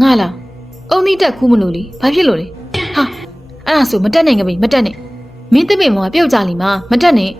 ငါလားအုံသီးတက်ခူးမလို့လေဘာဖြစ်လို့လဲဟာအဲ့ဒါဆိုမတက်နိုင်ကပြီမတက်နဲ့မင်းတပင်မောကပြုတ်ကြလီမှာမတက်နဲ့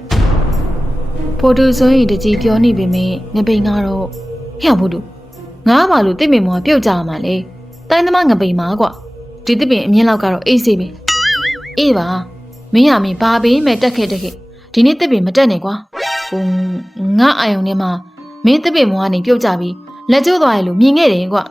ဖိုတူဆိုရင်တကြီးပြောနေပေမဲ့ငပိန်ကတော့ဟဲ့ဖိုတူငါဘာလို့တပင်မောကပြုတ်ကြရမှာလဲတိုင်းသမားငပိန်မှာကွာဒီတပင်အမြင့်လောက်ကတော့အေးစေးပဲအေးပါမင်းရမင်းဘာပေးမဲ့တက်ခဲ့တက်ခဲ့ဒီနေ့တပင်မတက်နဲ့ကွာဟိုငါအာယုံထဲမှာမင်းတပင်မောကနေပြုတ်ကြပြီးလက်ကျိုးသွားရလို့မြင်ခဲ့တယ်ကွာ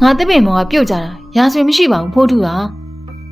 ငါတပင်မောကပြုတ်ကြတာရာဆွေမရှိပါဘူးဖိုးထူတာ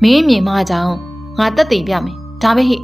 မင်းမြင်မကြောင်ငါတက်သိမ့်ပြမယ်ဒါပဲဟိ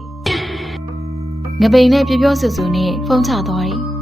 ငပိန်နဲ့ပြပြောဆူဆူနဲ့ဖုန်းချသွားတယ်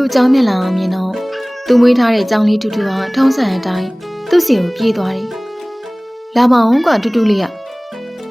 ဖိုးထူအကြောင်းမြင်လာအောင်မြင်တော့သူမွေးထားတဲ့ကြောင်လေးတူတူဟာထုံးစံအတိုင်းသူ့စီကိုပြေးသွားတယ်လာမအောင်ကတူတူလေးရ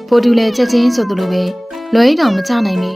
ဖိုးထူလည်းချက်ချင်းဆိုသလိုပဲလွယ်အိတ်တောင်မချနိုင်နေ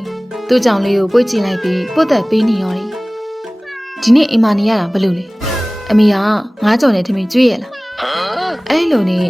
သူ့ကြောင်လေးကိုပွေ့ချလိုက်ပြီးပုတ်သက်ပေးနေရောတယ်ဒီနေ့အိမ်မနေရတာဘလို့လဲအမေကငါးကြော်နဲ့ထမင်းကျွေးရလားအဲ့လိုနဲ့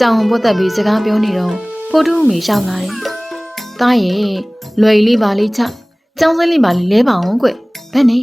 ကြောင်ပုတ်သက်ပြီးစကားပြောနေတော့ဖိုးထူအမေရှောက်လာတယ်တားရဲ့လွယ်လေးပါလေးချကြောင်စင်းလေးပါလေးလဲပါအောင်ကွဘယ်နေ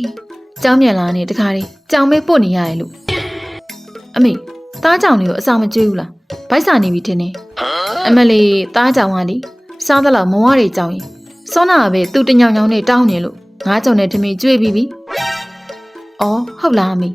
ကြောင်မြန်လာနေတခါလေးကြောင်မေးပုတ်နေရတယ်လို့အမေတားကြောင်လေးကိုအစာမကျွေးဘူးလားဗိုက်စာနေပြီထင်တယ်အမလေးတားကြောင်ကလေစားသလောက်မဝရကြောင်ရင်စောနာကပဲသူ့တညောင်ညောင်နဲ့တောင်းနေလို့ငါးကြောင်နဲ့ထမင်းကျွေးပြီးပြီအော်ဟုတ်လားအမေ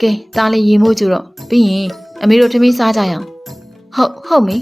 ကဲတားလေးရေမိုးကြည့်တော့ပြီးရင်အမေတို့ထမင်းစားကြရအောင်ဟုတ်ဟုတ်မေ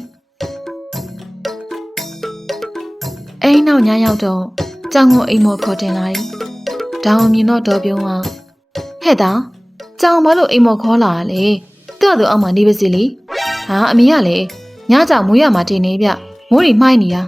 အိမ်နောက်ညရောက်တော့ကြောင်ကိုအိမ်မော်ခေါ်တင်လာတယ်။ ဒေါင်မြင်တော့ဒေါ်ပြုံးကဟဲ့တာကြောင်ဘာလို့အိမ်မော်ခေါ်လာရလဲ။သူ့အတူအောက်မှာနေပါစီလေ။ဟာအမေကလည်းညကြောင်မိုးရမှာတင်နေဗျ။မိုးတွေမှိုင်းနေတာ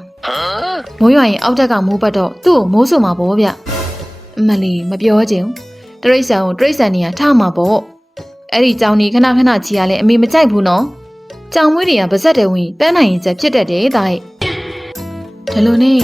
။မိုးရွာရင်အောက်တက်ကမိုးပတ်တော့သူ့ကိုမိုးဆုံမှာပေါ့ဗျ။အမလီမပြောချင်ဘူး။တရိတ်ဆန်ကိုတရိတ်ဆန်နေရထားမှာပေါ့။အဲ့ဒီကြောင်นี่ခဏခဏချီရလဲအမေမကြိုက်ဘူးနော်။ကြောင်မွေးတွေကပါဇက်တယ်ဝင်ပန်းနိုင်ရင်ချက်ဖြစ်တတ်တယ်တာရဲ့။ဒါလိုနဲ့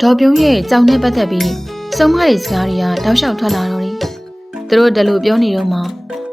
ဒေါ်ပြုံးရဲ့ကြောင်နဲ့ပတ်သက်ပြီး စုံမတဲ့စကားတွေကတောက်လျှောက်ထွက်လာတော့တယ်။သူတို့တလူပြောနေတော့မှ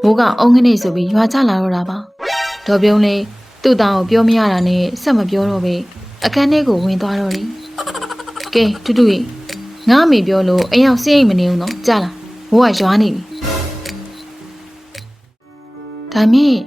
မိုးကအုံငနေဆိုပြီးရွာချလာတော့တာပါ။ဒေါ်ပြုံးလေးသူ့သားကိုပြောမရတာနဲ့ဆက်မပြောတော့ပဲအခန်းထဲကိုဝင်သွားတော့တယ်။ကဲတူတူရေငါအမေပြောလို့အိမ်ရောက်စင်းအိမ်မနေဘူးနော်ကြားလားမိုးကရွာနေပြီ။ဒါမြင့်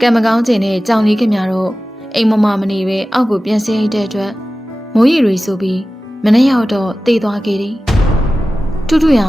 ကံမကောင်းချိန်နဲ့ကြောင်လေးခင်များတို့အိမ်မမမနေပဲအောက်ကိုပြန်ဆင်းရတဲ့အတွက်မိုးရီရီဆိုပြီးမနေ့ရောက်တော့တည်သွားခဲ့တယ်။ တူတူရ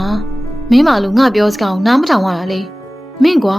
မင်းမလို့ငါပြောစကားကိုနားမထောင်ရတာလေ။မင်းကွာ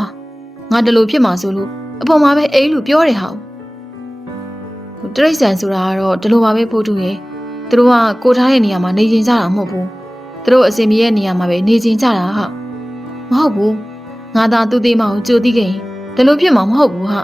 ငါတလို့ဖြစ်မှာဆိုလို့အပေါ်မှာပဲအိမ်လို့ပြောတယ်ဟာ။ဟိုတရိတ်ဆန်ဆိုတာကတော့ဒီလိုပါပဲပို့တူရဲ့။သူတို့ကကိုထားတဲ့နေရာမှာနေကျင်ကြတာမဟုတ်ဘူး။သူတို့အစင်ပြေရဲ့နေရာမှာပဲနေကျင်ကြတာဟာ။မဟုတ်ဘူး။ငါသာသူ့သေးမအောင်ကြိုသိခင်ဒီလိုဖြစ်မှာမဟုတ်ဘူးဟာ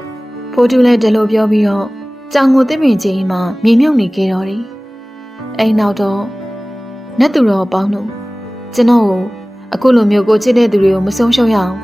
။ဖိုးတူလည်းဒီလိုပြောပြီးတော့ကြောင်ကိုတစ်ပင်ချင်းမှာမြေမြုပ်နေကြတော့တယ်။အိမ်နောက်တော့နတ်သူတော်ပေါင်းတို့ ကျွန်တော်ကိုအခုလိုမျိုးကိုချစ်တဲ့သူတွေကိုမဆုံးရှုံးရအောင်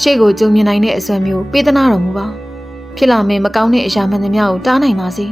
ရှေ့ကိုကြုံမြင်နိုင်တဲ့အစွမ်းမျိုးပေးသနာတော်မူပါဖြစ်လာမယ်မကောင်းတဲ့အရာမှန်သမျှကိုတားနိုင်ပါစေ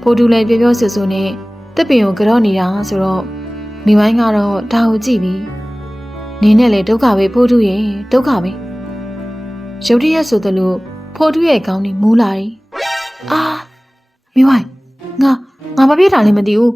ဖိုးတူလည်းပြောပြောဆိုဆိုနဲ့တစ်ပင်ကိုကြော့နေတာဆိုတော့မိဝိုင်းကတော့ဒါကိုကြည့်ပြီးနေနဲ့လေဒုက္ခပဲဖိုးတူရဲ့ဒုက္ခပဲရုတ်တရက်ဆိုသလိုဖိုးတူရဲ့ခေါင်းนี่မူးလာတယ်အာမိဝိုင်းငါငါမပြစ်တာလည်းမသိဘူး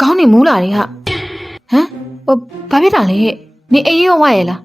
ခေါင်းนี่မူးလာတယ်ဟာဟမ်ဟို ဘာဖြစ်တာလဲဟဲ့နေအိမ်ရောဝရလား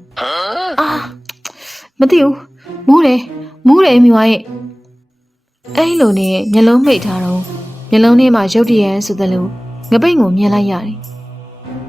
အာမသိဘူးမူးတယ်မူးတယ်မိဝိုင်းရဲ့အဲ့လိုနဲ့မျက်လုံးမိတ်ထားတော့မျက်လုံးထဲမှာရုတ်တရက်ဆိုသလိုငပိတ်ကိုမြင်လိုက်ရတယ်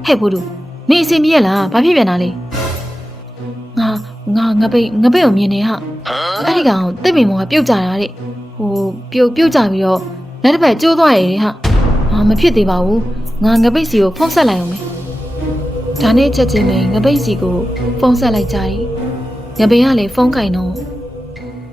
ဟဲ့ဘိုးတို့နေအစီမရလားဘာဖြစ်ပြန်တာလဲငါငါငပိတ်ငပိတ်ကိုမြင်နေဟာအဲ့ဒီကောင်တစ်ပင်မောကပြုတ်ကြတာတဲ့ဟိုပြုတ်ပြုတ်ကြပြီးတော့လက်တစ်ဖက်ကျိုးသွားရည်ဟာအာမဖြစ်သေးပါဘူးငါငပိတ်စီကိုဖုံးဆက်လိုက်အောင်မယ် ဒါနဲ့ချက်ချင်းပဲငပိတ်စီကိုဖုံးဆက်လိုက်ကြတယ်ငပိတ်ကလည်းဖုံးကင်တော့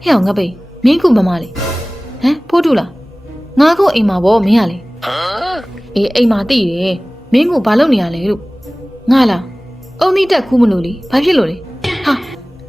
ဟဲ့အောင်ငပိတ်မင်းခုမမလေးဟမ်ဖိုးတူလားငါခုအိမ်မှာဗောမင်းကလေအေးအိမ်မှာတိတယ်မင်းကဘာလုပ်နေရလဲလို့ငါလားအုံသီးတက်ခူးမလို့လေဘာဖြစ်လို့လဲဟာ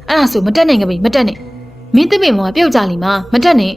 အဲ့ဒါဆိုမတက်နိုင်ငပိတ်မတက်နဲ့မင်းတပင်မောကပြုတ်ကြလီမှာမတက်နဲ့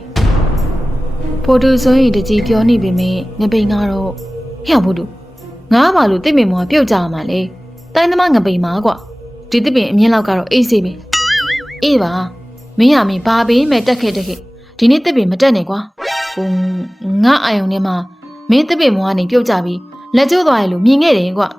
ဖိုးတူဆိုရင်တကြီးပြောနေပေမဲ့ငပိတ်ကတော့ဟဲ့အောင်ဖိုးတူငါဘာလို့တပင်မောကပြုတ်ကြရမှာလဲ တိုင်းသမားငပိတ်မှာကွာဒီတစ်ပင်အမြင့်လောက်ကတော့အေးစေးပဲအေးပါမင်းရမင်းဘာပေးမဲ့တက်ခဲ့တက်ခဲ့ဒီနေ့တစ်ပင်မတက်နဲ့ကွာဟိုငါအာယုံထဲမှာမင်းတစ်ပင်မောကနေပြုတ်ကြပြီးလက်ကျိုးသွားရလို့မြင်ခဲ့တယ်ကွာ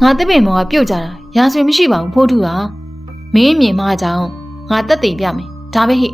ငါတစ်ပင်မောကပြုတ်ကြတာရာဆွေမရှိပါဘူးဖိုးထုဟာမင်းမြင်မကြောင်ငါတက်သိမ့်ပြမယ်ဒါပဲဟိ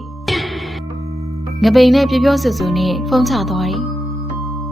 ငပိန်နဲ့ပြပြောဆူဆူနဲ့ဖုန်းချသွားတယ်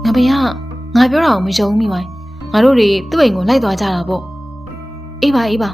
ငပိန်ကငါပြောတာကိုမယုံမိပါဘူး ငါတို့တွေသူ့အိမ်ကိုလိုက်သွားကြတာပေါ့အေးပါအေးပါ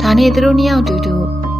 ဒါနဲ့သူတို့နှစ်ယောက်တူတူ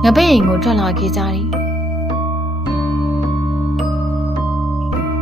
ငပိန်အိမ်ကိုထွက်လာခဲ့ကြတယ်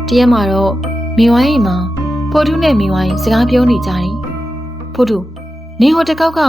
တရက်မှာတော့မိဝိုင်းအိမ်မှာဖိုထုနဲ့မိဝိုင်းစကားပြောနေကြတယ်ဖိုထုနင်ဟိုတစ်ကောက်က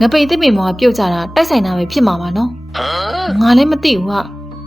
ငပိန်တစ်ပင်မောကပြုတ်ကြတာတိုက်ဆိုင်တာပဲဖြစ်မှာပါနော်ငါလည်းမသိဘူးဟာ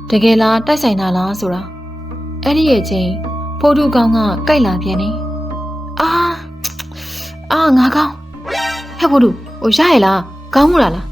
တကယ်လားတိုက်ဆိုင်တာလားဆိုတာအဲ့ဒီရဲ့ချင်းဖိုထုကောင်းကကြိုက်လာပြန်နေအာ အာငါကောင်းဟဲ့ဖိုထုဟိုရရလားကောင်းမှုလားလား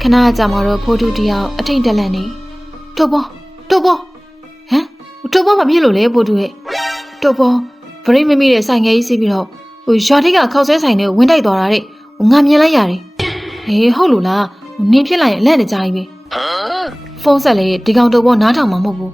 ခဏကြာမှာတော့ဖိုထုတယောက်အထိတ်တက်လန့်နေတို့ဘောတို့ဘောဟမ်တို့ဘောမဖြစ်လို့လေဖိုထုရဲ့တို့ဘောဗရိတ်မမိတဲ့ဆိုင်ငယ်ကြီးစီးပြီးတော့ဟိုရွာထိပ်ကခောက်ဆွဲဆိုင်နဲ့ဝင်းတိုက်သွားတာတဲ့ဟိုငါမြင်လိုက်ရတယ်ဟေးဟုတ်လို့လားဟိုနင်းဖြစ်လိုက်ရင်အလက်တကြားကြီးပဲဖုန်းဆက်လေဒီကောင်တို့ဘောနားထောင်မှာမဟုတ်ဘူး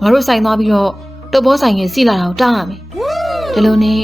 ငါတို့ဆိုင်သွားပြီးတော့တုတ်ဘောဆိုင်ငယ်စီလာတာကိုတားရမယ်ဒီလိုနဲ့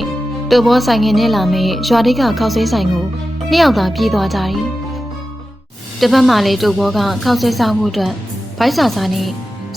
တုတ်ဘောဆိုင်ငယ်နဲ့လာမယ်ရွာထိပ်ကခောက်ဆွဲဆိုင်ကိုနှစ်ယောက်သာပြေးသွားကြတယ်တစ်ဖက်မှာလေတုတ်ဘောကခောက်ဆွဲဆောင်မှုအတွက်ဗိုက်စာစာနဲ့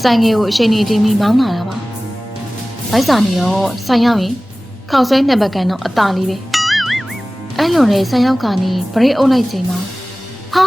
ဆိုင်ငယ်ကိုအချိန်ကြီးတင်းပြီးမောင်းလာတာပါဗိုက်စာနေတော့ဆိုင်ရောက်ရင်ခောက်ဆွဲနှစ်ဘက်ကန်တော့အသာလေးပဲအဲ့လိုနဲ့ဆိုင်ရောက်ကနေဗရိတ်အုပ်လိုက်ချိန်မှာဟာ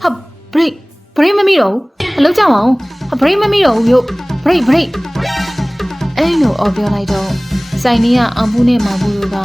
ဟာဗရိတ်ဗရိတ်မမိတော့ဘူးအလုပ်ကြမအောင်ဟာဗရိတ်မမိတော့ဘူးမြို့ဗရိတ်ဗရိတ်အဲ့လိုအော်ပြောလိုက်တော့ ဆိုင်နေကအောင်ဘူးနဲ့မောင်ဘူးတို့က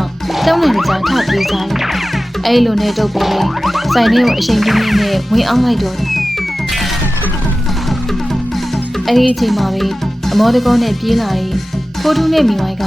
တောင်းနေကြထပြေးကြတယ်အဲ့လိုနဲ့တုတ်ပေါ်လေးဆိုင်နေကိုအချိန်ကြီးကြီးနဲ့ဝင်အောင်လိုက်တော့တယ်အဲ့ဒီအချိန်မှာပဲအမောတကောနဲ့ပြေးလာတဲ့ဖိုးထုနဲ့မိဝိုင်းက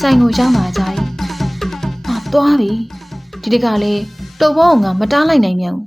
ဆိုင်ကိုရောက်လာကြတယ်။ဟာသွားပြီ။ဒီတကလည်းတုတ်ဘောကငါမတားလိုက်နိုင်မြန်ဘူး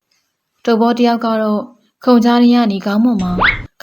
။တုတ်ဘောတယောက်ကတော့ခုံကြားရင်းကနေခေါင်းပေါ်မှာ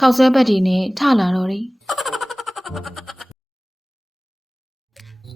ခောက်ဆွဲပတ်တီနဲ့ထလာတော့တယ်။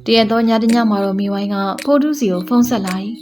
တရက်တော့ညတညမှာတော့မိဝိုင်းကဖိုးထုစီကိုဖုန်းဆက်လာတယ်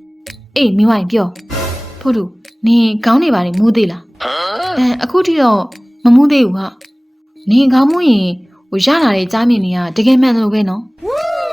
။အေးမိဝိုင်းပြောဖိုးထုနင်ခေါင်းနေပါလေမူးသေးလား။အဲအခုထိတော့မမူးသေးဘူးဟာ။နင်ခေါင်းမူးရင်ဟိုရလာတဲ့ကြားမြင်တွေကတကယ်မှန်တယ်လို့ပဲနော်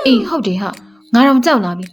အေးဟုတ်တယ်ဟာငါတော့ကြောက်လာပြီ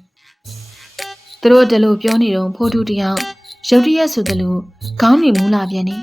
သူတို့တလို့ပြောနေတော့ဖိုးထုတယောက်ရုတ်တရက်ဆိုသလိုခေါင်းနေမူလာပြန်နေ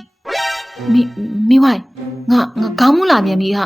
မိမိဝိုင်းငါငါခေါင်းမူလာပြန်ပြီဟာ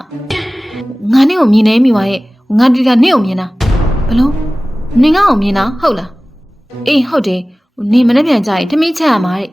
ငါနဲ့ကိုမြင်နေမိဝိုင်းရဲ့ ငါဒီကနဲ့ကိုမြင်တာဘလို့နင်ငါ့ကိုမြင်တာဟုတ်လားအေးဟုတ်တယ်နင်မနေ့ပြန်ကြရင်ထမင်းချက်ရမှာတဲ့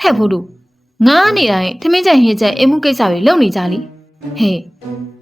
ဟဲ့ဖိုးထုငါနေတိုင်းထမင်းချက်ဟင်းချက်အိမ်မှုကိစ္စတွေလုပ်နေကြလိဟဲ့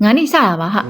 ငါနေစတာပါဟာ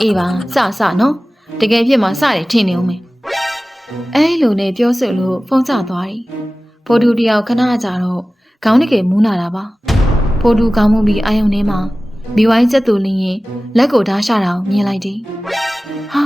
အေးပါစစနော်တကယ်ဖြစ်မှာစတယ်ထင်နေဦးမယ်အဲလိုနဲ့ပြောဆိုလို့ဖုန်းချသွားတယ်ဖိုးတူတယောက်ခဏကြာတော့ခေါင်းတကယ်မူးလာတာပါဖိုးတူခေါင်းမူပြီးအာယုံထဲမှာ မိဝိုင်းစက်တူလင်းရင်လက်ကိုဓာတ်ရှာတာကိုမြင်လိုက်တယ်ဟာ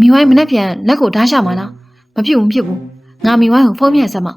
မိဝိုင်းမနဲ့ပြန်လက်ကိုဓာတ်ရှာမှာလားမဖြစ်ဘူးမဖြစ်ဘူးငါမိဝိုင်းကိုဖုန်းပြန်ဆက်မှာ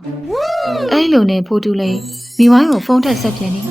အဲလိုနဲ့ဖိုးတူလေးမိဝိုင်းကိုဖုန်းထက်ဆက်ပြန်နေ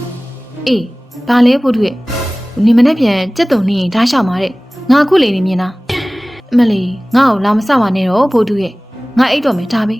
အေးဘာလဲဖိုးတူရဲ့နေမနဲ့ပြန်ကြက်တုံနေရင်ဓာတ်ရှာမှာတဲ့ငါအခုလေနေမြင်တာအမလီငါ့ကိုလာမစပါနဲ့တော့ဖိုးတူရဲ့ငါအိတ်တော့မယ်ဒါပဲ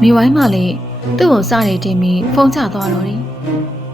မိဝိုင်းမလေးသူ့ကိုစနေတင်ပြီးဖုန်းချသွားတော့တယ်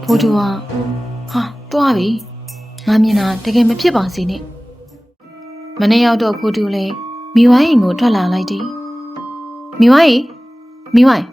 ဖိုးတူကဟာ သွားပြီငါမြင်တာတကယ်မဖြစ်ပါစေနဲ့မနေ့ရောက်တော့ဖိုးတူလည်းမိဝိုင်းအိမ်ကိုထွက်လာလိုက်တယ်မိဝိုင်းမိဝိုင်း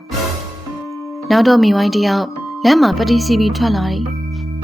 နောက်တော့မိဝိုင်းတယောက်လမ်းမှာပတိစီပြီးထွက်လာတယ်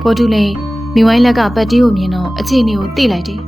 ဖိုးတူလည်းမိဝိုင်းလက်ကပတ်တီးကိုမြင်တော့အခြေအနေကိုသိလိုက်တယ်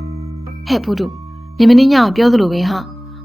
ဟဲ့ဖိုးတူနေမင်းညောင်ပြောသလိုပဲဟာ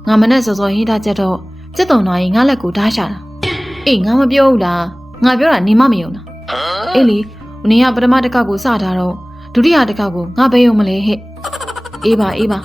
ငါမနဲ့စောစောဟင်းထားချက်တော့စက်တုံတော်ရင်ငါလက်ကိုဓာတ်ရှာတာအေးငါမပြောဘူးလားငါပြောတာနေမမယုံလားအေးလေ နင်ကပထမတစ်ခေါက်ကိုစထားတော့ဒုတိယတစ်ခေါက်ကိုငါဘယ်ယုံမလဲဟဲ့အေးပါအေးပါ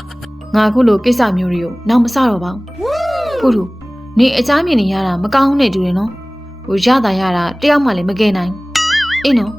ငါအခုလိုကိစ္စမျိုးတွေကိုနောက်မစတော့ပါဘူးဖိုးတူနေအချားမြင်နေရတာမကောင်းနဲ့တူတယ်နော်ဟိုရတာရတာတယောက်မှလည်းမကယ်နိုင်အေးနော်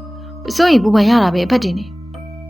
စိုးရင်ပူပန်ရတာပဲအဖက်တင်နေ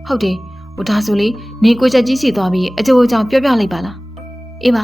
ဟုတ်တယ်ဟိုဒါဆိုလေနေကိုချက်ကြီးစီသွားပြီးအကျိုးအကြောင်းပြောပြလိုက်ပါလားအေးပါ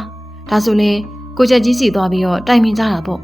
ဒါဆိုလေကိုချက်ကြီးစီသွားပြီးတော့တိုင်ပင်ကြတာပေါ့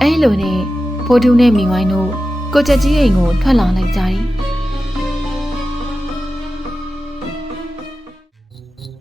အဲလိုနဲ့ဖိုးတူးနဲ့မိဝိုင်းတို့ ကိုချက်ကြီးအိမ်ကိုထွက်လာလိုက်ကြတယ်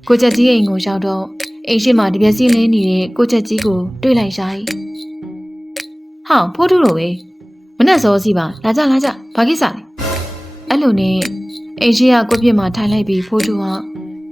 ကိုချက်ကြီးအိမ်ကိုရောက်တော့အိမ်ရှိမှတပြက်စီလင်းနေတဲ့ကိုချက်ကြီးကိုတွေ့လိုက်ရှာ၏ဟောင်ဖိုးထုလိုပဲမနဲ့စောစီပါလာကြလာကြဘာကိစ္စလဲအဲ့လိုနဲ့အိမ်ရှိကကိုပြစ်မှာထိုင်လိုက်ပြီးဖိုးထုက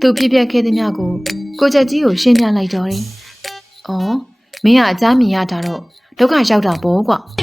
သူပြစ်ပြက်ခဲ့သည်များကိုကိုချက်ကြီးကိုရှင်းပြလိုက်တော့တယ်။အော်မင်းကအကြမ်းမြင်ရတာတော့ဒုက္ခရောက်တာပေါ့ကွာ။ဟို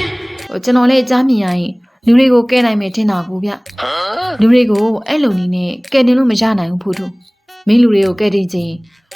ကျွန်တော်လည်းအကြမ်းမြင်ရရင်လူတွေကိုကဲနိုင်မယ်ထင်တာကိုဗျ။လူတွေကိုအဲ့လိုနည်းနဲ့ကဲတင်လို့မရနိုင်ဘူးဖိုးထု။မင်းလူတွေကိုကဲတင်ခြင်း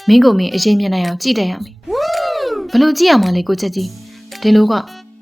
မင်းကိုမင်းအရင်မြင်နိုင်အောင်ကြည့်တတ်ရမယ်။ဘလို့ကြည့်ရမှာလဲကိုချက်ကြီး။ဒီလိုက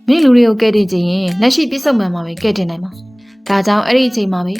မင်းလူတွေကိုကဲတင်ခြင်းရင်လက်ရှိပြစ်ဆုံးမှန်မှာပဲကဲတင်နိုင်မှာ။ဒါကြောင့်အဲ့ဒီအချိန်မှာပဲ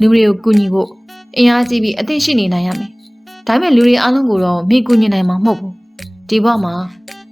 လူတွေကိုကူညီဖို့အင်အားကြီးပြီးအသိရှိနေနိုင်ရမယ်။ဒါပေမဲ့လူတွေအားလုံးကိုတော့မင်းကူညီနိုင်မှာမဟုတ်ဘူး။ဒီဘက်မှာ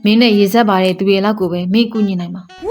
မင်းနဲ့ရေဆက်ပါတဲ့သူတွေလောက်ကိုပဲမင်းကူညီနိုင်မှာ။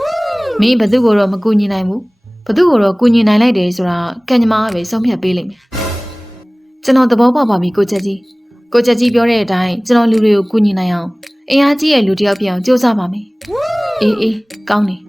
မင်းဘသူကိုတော့မကူညီနိုင်ဘူး။ဘသူကိုတော့ကူညီနိုင်လိုက်တယ်ဆိုတာကံကြမ္မာကပဲဆုံးဖြတ်ပေးလိမ့်မယ်။ကျွန်တော်သဘောပေါက်ပါပြီကိုချက်ကြီး။ကိုချက်ကြီးပြောတဲ့အတိုင်းကျွန်တော်လူတွေကိုကူညီနိုင်အောင်အင်အားကြီးရဲ့လူတစ်ယောက်ပြအောင်ကြိုးစားပါမယ်။အေးအေးကောင်းတယ်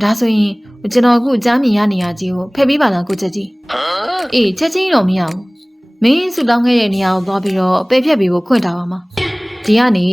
။ဒါဆိုရင်ကျွန်တော်အခုကြားမြင်ရနေရကြီးကိုဖယ်ပေးပါလားကိုချက်ကြီး။အေးချက်ချင်းတော့မရဘူး။မင်းဆူတောင်းခဲ့တဲ့နေရာကိုသွားပြီးတော့ပယ်ဖြတ်ပေးဖို့ခွင့်ထားပါမှာ။ဒီကနေ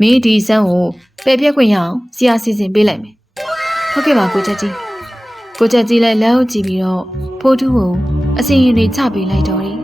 မင်းဒီဆန်းကိုပယ်ဖြတ်ခွင့်ရအောင်ဆရာစီစဉ်ပေးလိုက်မယ်။ ဟုတ်ကဲ့ပါကိုချက်ကြီး။ကိုချက်ကြီးလည်းလက်ဟုတ်ကြည့်ပြီးတော့ဖိုးထူးကိုအစင်ရင်တွေချပေးလိုက်တော့တယ်